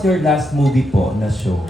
was your last movie po na show?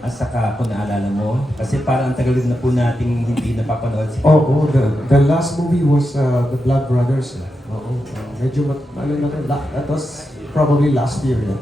At saka kung naalala mo, kasi parang ang tagal na po nating hindi napapanood si Oh, oh the, the last movie was uh, The Blood Brothers. eh. Oo, uh, medyo, mat, ano na, la- that was probably last year. Yeah.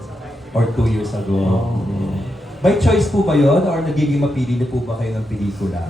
or two years ago. Oh. Mm. By choice po ba yun? Or nagiging mapili na po ba kayo ng pelikula?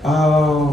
Uh,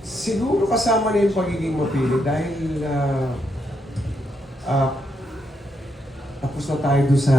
siguro kasama na yung pagiging mapili dahil uh, uh, tapos na tayo doon sa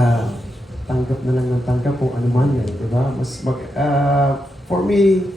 tanggap na lang ng tanggap kung ano man yan, di ba? Mas mag, uh, for me,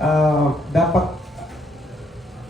uh, dapat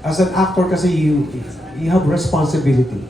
as an actor kasi you you have responsibility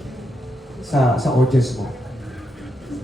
sa sa audience mo.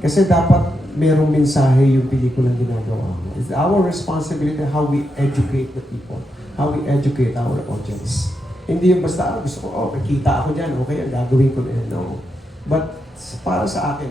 Kasi dapat merong mensahe yung pelikulang ginagawa mo. It's our responsibility how we educate the people, how we educate our audience. Hindi yung basta, ah, gusto ko, oh, nakita ako dyan, okay, gagawin ko na yan. No. But para sa akin,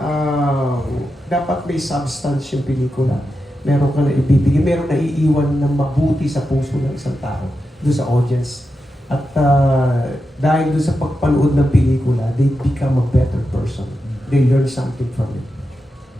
ah, dapat may substance yung pelikula. Meron ka na ibibigay, meron na iiwan na mabuti sa puso ng isang tao, doon sa audience. At ah, dahil doon sa pagpanood ng pelikula, they become a better person. They learn something from it.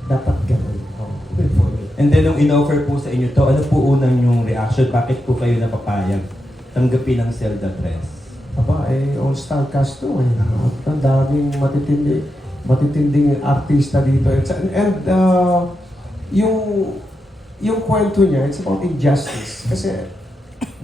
Dapat ganun. Oh, for me. And then nung in-offer po sa inyo to, ano po unang yung reaction? Bakit po kayo napapayag tanggapin ang Zelda dress? Aba, eh, all-star cast to eh. At ang daming matitindi, matitinding artista dito. It's, and uh, yung, yung kwento niya, it's about injustice. Kasi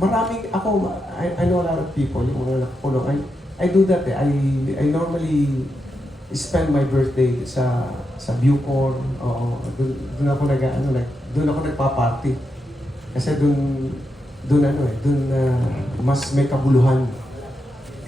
maraming, ako, I, I know a lot of people, yung mga nakakulong, I, I do that eh. I, I normally spend my birthday sa sa Bucor. Oo, doon, doon ako nag ano, nag, doon ako nagpa-party. Kasi doon doon ano eh, doon uh, mas may kabuluhan.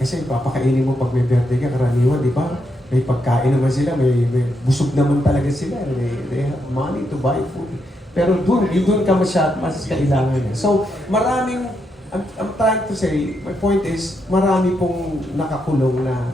Kasi papakainin mo pag may birthday ka, karaniwan, di ba? May pagkain naman sila, may, may busog naman talaga sila. They, they have money to buy food. Pero doon, yun doon ka masyad, mas kailangan eh. So, maraming, I'm, I'm trying to say, my point is, marami pong nakakulong na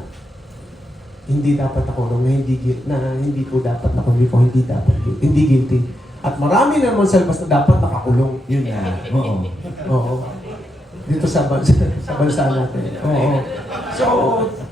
hindi dapat nakulong, na hindi, na hindi po dapat nakulong, po hindi dapat, hindi guilty. At marami naman sa labas na dapat nakakulong. Yun na. Oo. Oo. Dito sa bansa, sa bansa natin. Oo. So,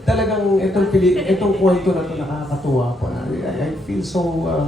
talagang itong pili, itong kwento na to nakakatuwa po. I, I feel so uh,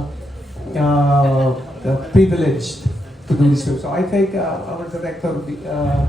uh, uh, privileged to do this film. So I thank uh, our director, uh,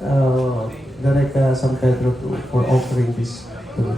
uh, Director San Pedro to, for offering this to me.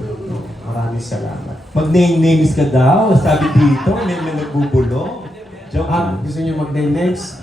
Maraming salamat. Mag-name names ka daw. Sabi dito, may may nagbubulong. Joke Ah, gusto niyo mag-name names?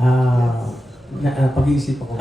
Ah, na, uh, pag-iisip ako.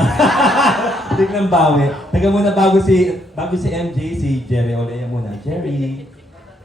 Tignan bawi. Taga muna bago si bago si MJ, si Jerry Olea muna. Jerry.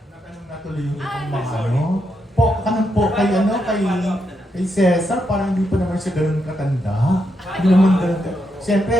Natanong na tuloy yung ibang mga ano. Po, kanang po kay ano, kay, kay Cesar, parang hindi pa naman siya ganun katanda. Hindi naman ganun. Siyempre,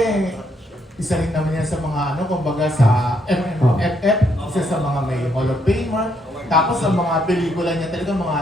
isa rin naman yan sa mga ano, kumbaga sa MMFF, isa sa mga may Hall of Famer. Tapos ang mga pelikula niya talaga mga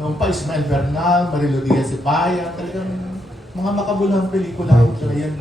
noong pa Ismael Bernal, Marilu Diaz Ibaya, talagang mga makabuluhang pelikula. Talaga yan.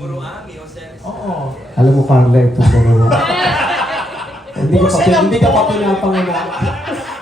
Oo. Alam mo, Carla, ito dalawa. hindi ka pa, lang hindi ka pa po. pinapanganak.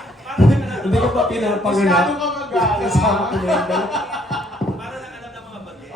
hindi ka pa pinapanganak. Masyado ka mag-aala. Kasama ko na yung dalawa.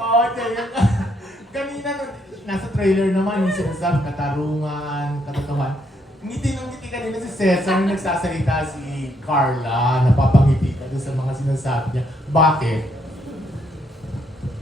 Oo, okay. Kanina, nasa trailer naman yung sinasabi, katarungan, katotohan. Ngiti ng ngiti kanina si Cesar yung nagsasalita si Carla, napapangiti ka doon sa mga sinasabi niya. Bakit?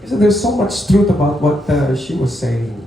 So there's so much truth about what uh, she was saying.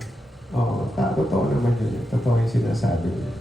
Oh, ta totoo naman yun. Totoo yung sinasabi niya.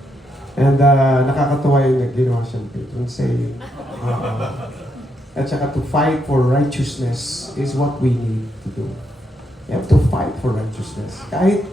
And uh, nakakatuwa yung ginawa siyang Pedro. Say, uh, at saka to fight for righteousness is what we need to do. You have to fight for righteousness. Kahit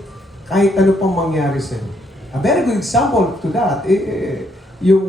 kahit ano pang mangyari sa'yo. A very good example to that, eh, eh, yung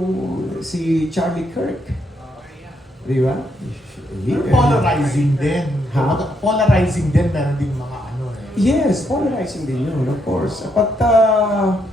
si Charlie Kirk. Di ba? Pero polarizing din. Ha? Polarizing din, meron din mga ano eh. Yes, polarizing din yun, of course. But, uh,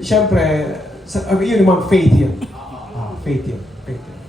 syempre, sa, uh, yun naman, faith yun. Ah, faith yun. Faith yun.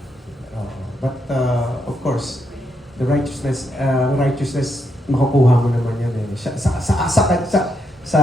Uh, but, uh, of course, the righteousness, uh, righteousness, makukuha mo naman yan eh. Sa, sa, sa, sa, sa, sa,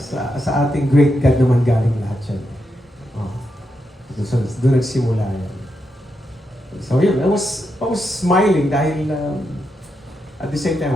sa, sa ating great God naman galing lahat yan. Oh. So, doon nagsimula yan. So yun, I was, I was smiling dahil um, at the same time,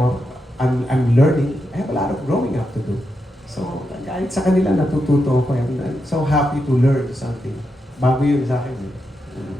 I'm, I'm learning. I have a lot of growing up to do. So, kahit sa kanila natututo ako. I'm, I'm so happy to learn something. Bago yun sa akin. eh. Mm.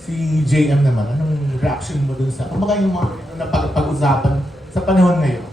Si JM naman, anong reaction mo dun sa, kumbaga yung mga napag- pag-usapan sa panahon ngayon?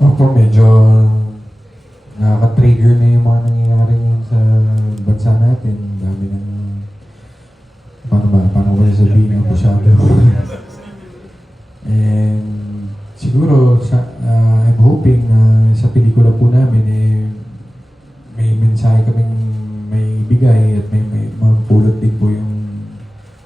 Opo, medyo nakaka-trigger na yung mga nangyayari ngayon sa bansa natin. Ang Dami ng, paano ba, paano ko sabihin ng masyado. And siguro, sa, ah, I'm hoping na sa pelikula po namin, eh, may mensahe kaming may bigay at may, may mapulot din po yung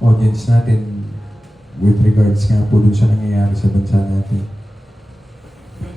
audience natin with regards nga po dun sa nangyayari sa bansa natin.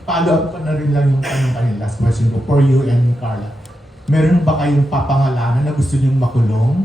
Follow up ko na rin lang yung tanong kanina, last question ko, for you and Carla. Meron ba kayong papangalanan na gusto niyong makulong?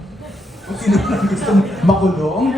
Kung sino na gusto makulong?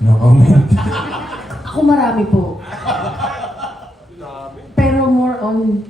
No comment. Ako marami po. Pero more on,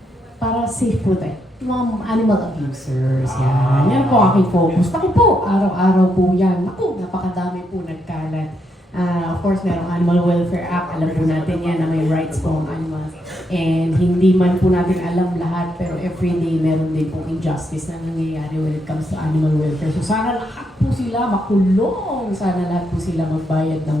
para safe po tayo. Mga animal abusers, yan. Yan po aking focus. Ako po, araw-araw po yan. Ako, napakadami po nagkalat. Ah, of course, merong Animal Welfare Act. Alam po natin yan na may rights po ang animals. And hindi man po natin alam lahat, pero everyday meron din pong injustice na nangyayari when it comes to animal welfare. So sana lahat po sila makulong. Sana lahat po sila magbayad ng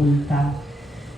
multa.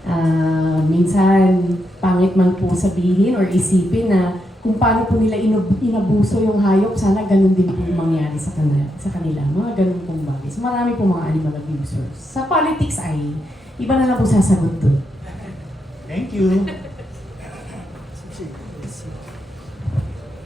Ah, minsan, pangit man po sabihin or isipin na kung paano po nila inab- inabuso yung hayop, sana ganun din po yung mangyari sa kanila. Sa kanila. Mga ganun pong bagay. So marami po mga animal abusers. Sa politics ay, iba na lang po sasagot doon. Thank you.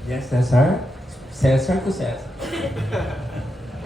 Yes, Cesar? Cesar ko Cesar.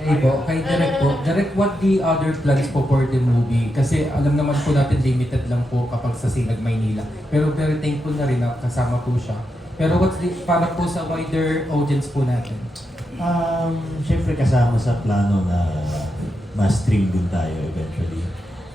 Hey po, kay Direk po. Direk, what the other plans po for the movie? Kasi alam naman po natin limited lang po kapag sa Sinag, Maynila. Pero very thankful na rin na kasama po siya. Pero what's the, para po sa wider audience po natin? Um, Siyempre kasama sa plano na ma-stream din tayo eventually.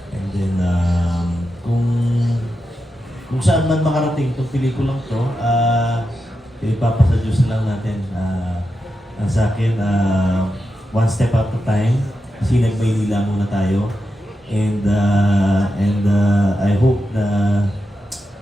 And then, um, kung kung saan man makarating itong pelikulang to, ah ipapasa Diyos lang natin. Ang sa akin, ah, one step at a time. Sinag Maynila muna tayo. And uh, and uh, I hope na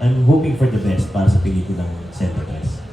I'm hoping for the best para sa pelikulang Santa Cruz.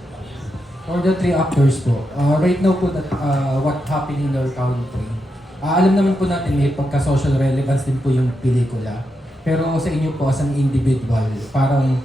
For the three actors po, uh, right now po that uh, what happening in our country, uh, alam naman po natin may pagka-social relevance din po yung pelikula. Pero sa inyo po as an individual, parang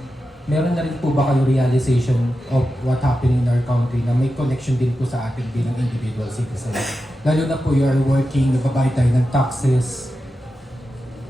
meron na rin po ba kayo realization of what happening in our country na may connection din po sa atin bilang individual citizen? Lalo na po you are working, nagbabayad tayo ng taxes,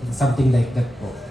something like that po.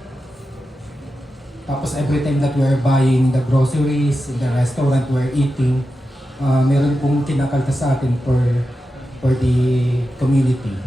Tapos every time that we're buying the groceries, in the restaurant we're eating, uh, meron pong kinakalta sa atin for for the community.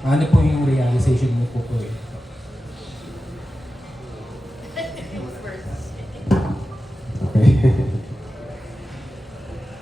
Ano po yung realization mo po po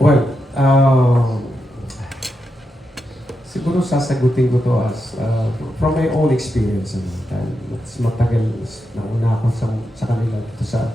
well, um, siguro sasagutin ko to as uh, from my own experience. Ano, mas matagal nauna ako sa, sa kanila dito sa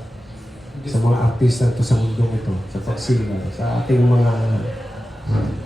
sa mga artista to sa mundong ito, sa pagsila, sa ating mga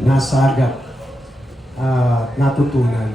nasagat at natutunan.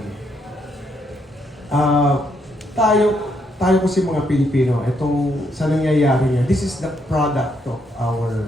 Ah, tayo tayo kasi mga Pilipino, itong sa nangyayari niya, this is the product of our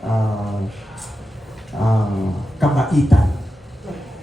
uh, uh, kabaitan.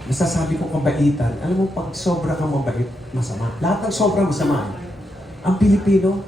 Masasabi ko kabaitan, alam mo, pag sobra kang mabait, masama. Lahat ng sobra masama. eh. Ang Pilipino,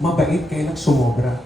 mabait kaya nagsumobra.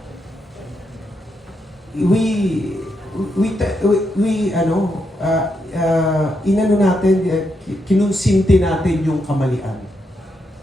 We, we, we, we ano, uh, uh, inano natin, uh, kinunsinti natin yung kamalian.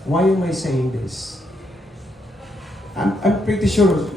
Why am I saying this? I'm, I'm pretty sure,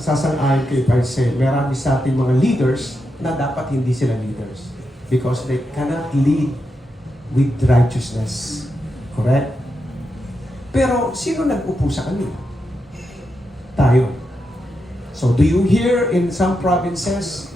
sasang-ayon if I say, marami sa ating mga leaders na dapat hindi sila leaders. Because they cannot lead with righteousness. Correct? Pero, sino nag-upo sa kanila? Tayo. So, do you hear in some provinces,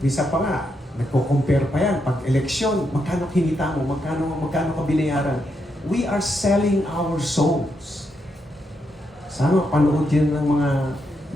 isa pa nga, nagko-compare pa yan, pag eleksyon, magkano kinita mo, magkano, magkano ka binayaran? We are selling our souls. Sana panood yan ng mga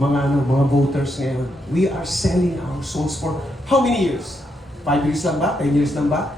mga ano, mga voters ngayon. We are selling our souls for how many years? Five years lang ba? Ten years lang ba?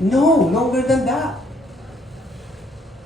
No, longer than that.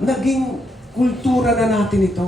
Naging kultura na natin ito.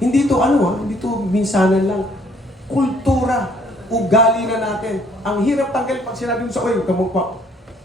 Hindi to ano, ah, hindi to minsanan lang. Kultura, ugali na natin. Ang hirap tanggal pag sinabi mo sa, oy, huwag ka magpa,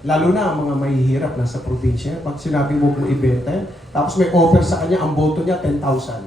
Lalo na ang mga mahihirap na sa probinsya. Pag sinabi mo kung ibenta tapos may offer sa kanya, ang boto niya 10,000.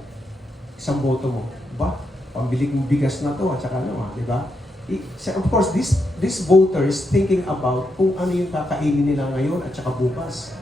Isang boto mo. Ba? Pambili kong bigas na to at saka ano, ah, di ba? I- so, Of course, this this voters thinking about kung ano yung kakainin nila ngayon at saka bukas.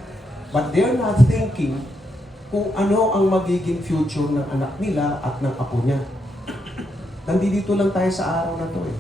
But they're not thinking kung ano ang magiging future ng anak nila at ng apo niya. Nandito lang tayo sa araw na to eh.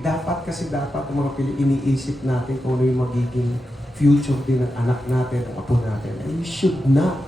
Dapat kasi dapat ang mga pili iniisip natin kung ano yung magiging future din ng anak natin, ng apo natin. And we should not,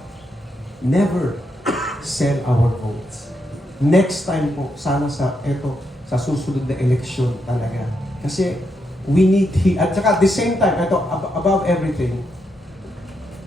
never sell our votes. Next time po, sana sa eto, sa susunod na eleksyon talaga. Kasi we need, he, at saka at the same time, ito, ab- above everything,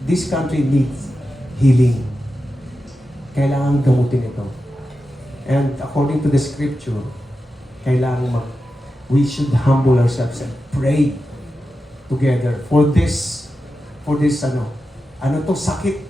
this country needs healing. Kailangan gamutin ito. And according to the scripture, kailangan mag, we should humble ourselves and pray together for this, for this ano, ano to, sakit.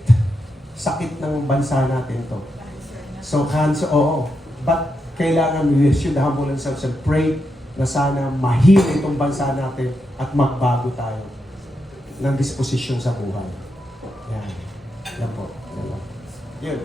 Sakit ng bansa natin to. So, cancer, oo. But kailangan we should humble ourselves and pray na sana mahil itong bansa natin at magbago tayo ng disposisyon sa buhay. Yan. Yan po. Yan. Yun.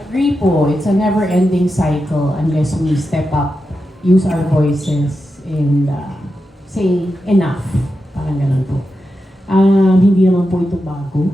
Agree po, it's a never-ending cycle unless we step up, use our voices, and uh, say enough. Parang ganun po. Um, hindi naman po ito bago.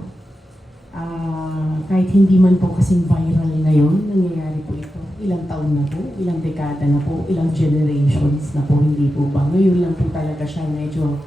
Ah, kahit hindi man po kasing viral ngayon, nangyayari po ito. Ilang taon na po, ilang dekada na po, ilang generations na po, hindi po ba. Ngayon lang po talaga siya medyo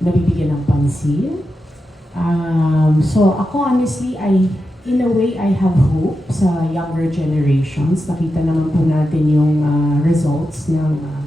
nabibigyan ng pansin. Um, so ako honestly, I, in a way, I have hope sa younger generations. Nakita naman po natin yung ah, results ng ah,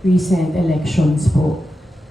recent elections po.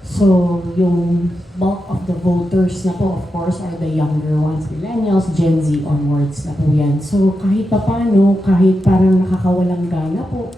So, yung bulk of the voters na po, of course, are the younger ones, millennials, Gen Z onwards na po yan. So, kahit papano, kahit parang nakakawalang gana po,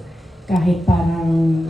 kahit parang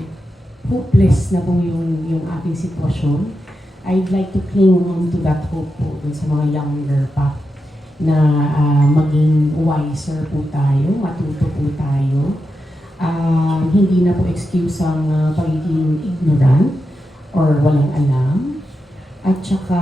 hopeless na po yung, yung ating sitwasyon, I'd like to cling on to that hope po dun sa mga younger pa na ah, maging wiser po tayo, matuto po tayo. Ah, hindi na po excuse ang ah, pagiging ignorant or walang alam. At saka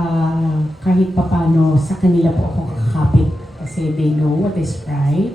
kahit papano sa kanila po ako kakapit kasi they know what is right.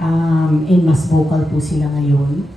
Um, and mas vocal po sila ngayon.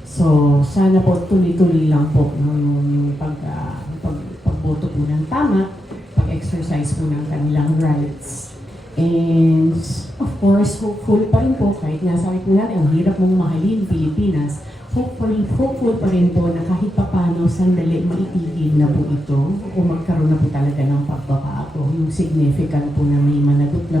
So, sana po tuloy-tuloy lang po no, yung, yung pag, ah, pag, pagboto po ng tama, pag-exercise po ng kanilang rights. And of course, hopeful pa rin po, kahit nga sabi po natin, ang hirap mong mahalin Pilipinas, hopeful, hopeful pa rin po na kahit papano sandali maitigil na po ito o magkaroon na po talaga ng pagbabago. Yung significant po na may managot na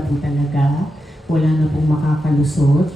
po talaga, wala na pong makakalusot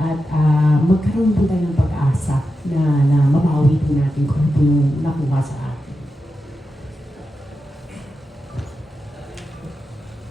at ah, magkaroon po tayo ng pag-asa na, na mabawi po natin kung ano po yung nakuha sa atin.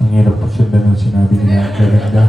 Ang hirap po ng sinabi nila. Ang gaganda.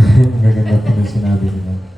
Ang gaganda po ng sinabi nila.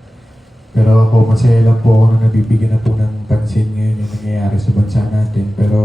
Pero ako, masaya lang po ako na nabibigyan na po ng pansin ngayon yung nangyayari sa bansa natin. Pero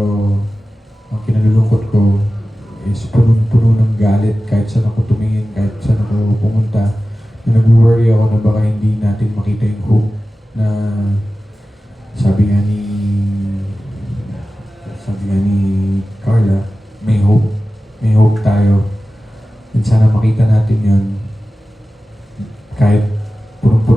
ang kinalulungkot ko is punong-puno ng galit kahit saan ako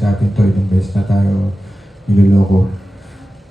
sa atin to, ilang beses na tayo niloloko.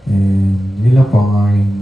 And yun lang po ang aking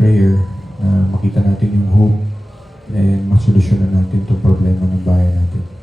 prayer na makita natin yung hope and masolusyonan natin itong problema ng bayan natin.